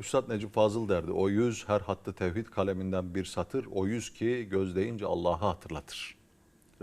Üstad Necip Fazıl derdi. O yüz her hattı tevhid kaleminden bir satır. O yüz ki göz deyince Allah'ı hatırlatır.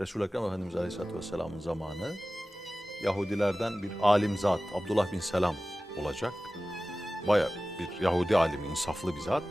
Resul-i Ekrem Efendimiz Aleyhisselatü Vesselam'ın zamanı Yahudilerden bir alim zat Abdullah bin Selam olacak. Baya bir Yahudi alimi, insaflı bir zat.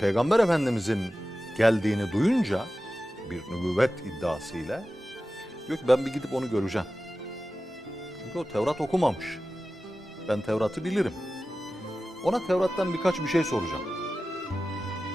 Peygamber Efendimizin geldiğini duyunca bir nübüvvet iddiasıyla diyor ki ben bir gidip onu göreceğim. Çünkü o Tevrat okumamış. Ben Tevrat'ı bilirim. Ona Tevrat'tan birkaç bir şey soracağım.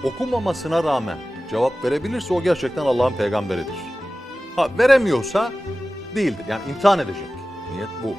Okumamasına rağmen cevap verebilirse o gerçekten Allah'ın peygamberidir. Ha veremiyorsa değildir. Yani imtihan edecek. Niyet bu.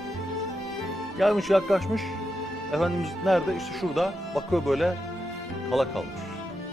Gelmiş yaklaşmış. Efendimiz nerede? İşte şurada. Bakıyor böyle kala kalmış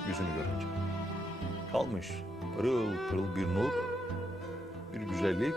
yüzünü görünce. Kalmış. Pırıl pırıl bir nur. Bir güzellik.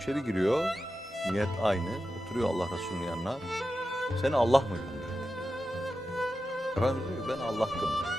İçeri giriyor. Niyet aynı. Oturuyor Allah Resulü'nün yanına. Seni Allah mı gönderdi? Efendimiz diyor ben Allah gönderdi.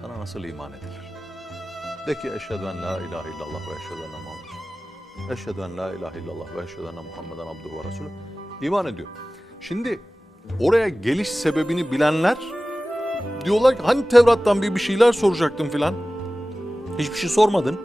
Sana nasıl iman edilir? De ki eşhedü en la ilahe illallah ve eşhedü enne Muhammed. Eşhedü en la ilahe illallah ve eşhedü enne Muhammeden abduhu ve resulü. İman ediyor. Şimdi oraya geliş sebebini bilenler diyorlar ki hani Tevrat'tan bir bir şeyler soracaktın filan. Hiçbir şey sormadın.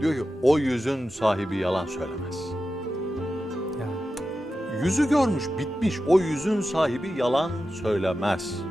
Diyor ki o yüzün sahibi yalan söylemez. Yüzü görmüş, bitmiş. O yüzün sahibi yalan söylemez.